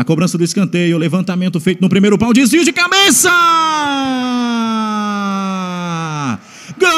A cobrança do escanteio, levantamento feito no primeiro pau, desvio de cabeça! Gol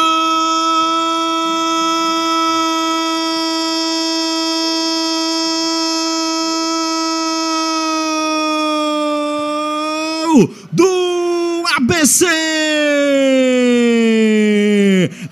do ABC!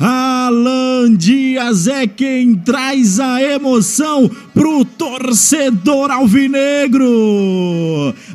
Alan Dias é quem traz a emoção pro torcedor alvinegro.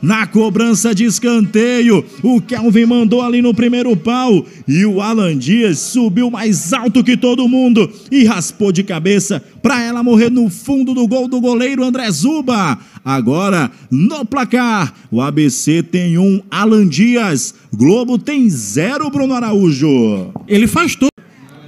Na cobrança de escanteio, o Kelvin mandou ali no primeiro pau e o Alan Dias subiu mais alto que todo mundo e raspou de cabeça para ela morrer no fundo do gol do goleiro André Zuba. Agora, no placar, o ABC tem um Alan Dias, Globo tem zero Bruno Araújo. Ele faz tudo.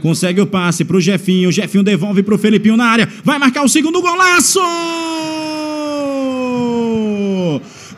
Consegue o passe pro Jefinho. Jefinho devolve pro Felipinho na área. Vai marcar o segundo golaço!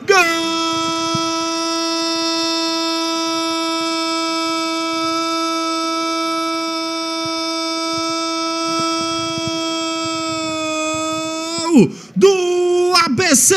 Gol do ABC!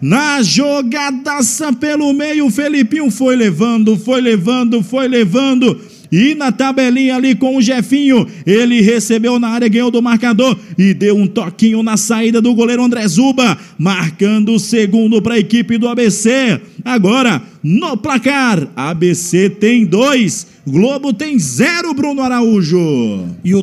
Na jogadaça pelo meio, o Felipinho foi levando, foi levando, foi levando. E na tabelinha ali com o Jefinho, ele recebeu na área, ganhou do marcador e deu um toquinho na saída do goleiro André Zuba, marcando o segundo para a equipe do ABC. Agora, no placar, ABC tem dois, Globo tem zero, Bruno Araújo. E o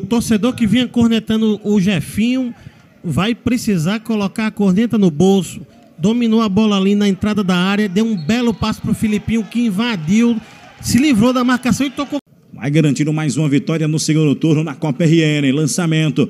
torcedor que vinha cornetando o Jefinho vai precisar colocar a corneta no bolso dominou a bola ali na entrada da área, deu um belo passo para o Filipinho que invadiu, se livrou da marcação e tocou. Vai garantindo mais uma vitória no segundo turno na Copa RN. Lançamento.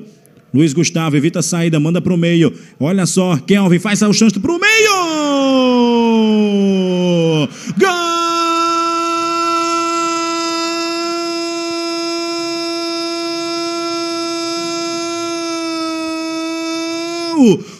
Luiz Gustavo evita a saída, manda para o meio. Olha só, Kelvin faz o chance para o meio!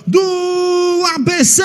Do ABC!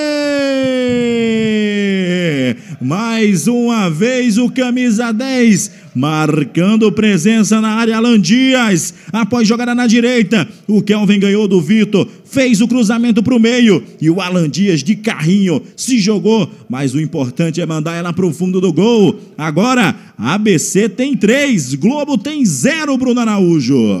Mais uma vez o camisa 10 marcando presença na área Alan Dias. Após jogada na direita, o Kelvin ganhou do Vitor, fez o cruzamento para o meio e o Alan Dias de carrinho se jogou, mas o importante é mandar ela para o fundo do gol. Agora, ABC tem três, Globo tem zero, Bruno Araújo.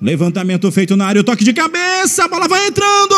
Levantamento feito na área, o toque de cabeça, a bola vai entrando!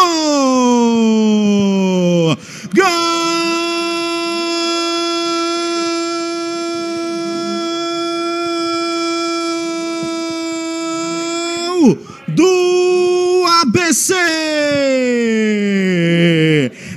Gol do ABC!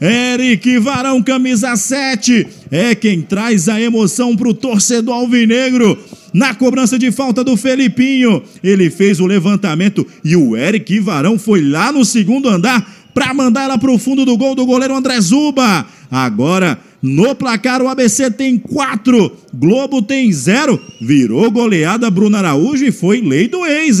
Eric Varão, camisa 7, é quem traz a emoção para o torcedor alvinegro. Na cobrança de falta do Felipinho, ele fez o levantamento e o Eric Varão foi lá no segundo andar para mandar ela para o fundo do gol do goleiro André Zuba. Agora, no placar, o ABC tem quatro, Globo tem zero. Virou goleada Bruno Araújo e foi lei do ex,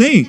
hein?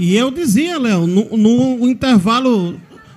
E eu dizia, Léo, no, no intervalo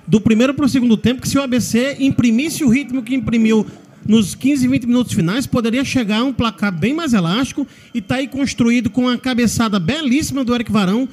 do primeiro para o segundo tempo, que se o ABC imprimisse o ritmo que imprimiu nos 15, 20 minutos finais, poderia chegar a um placar bem mais elástico e tá aí construído com a cabeçada belíssima do Eric Varão.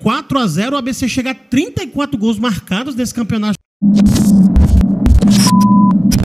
4 a 0 o ABC chega a 34 gols marcados nesse campeonato.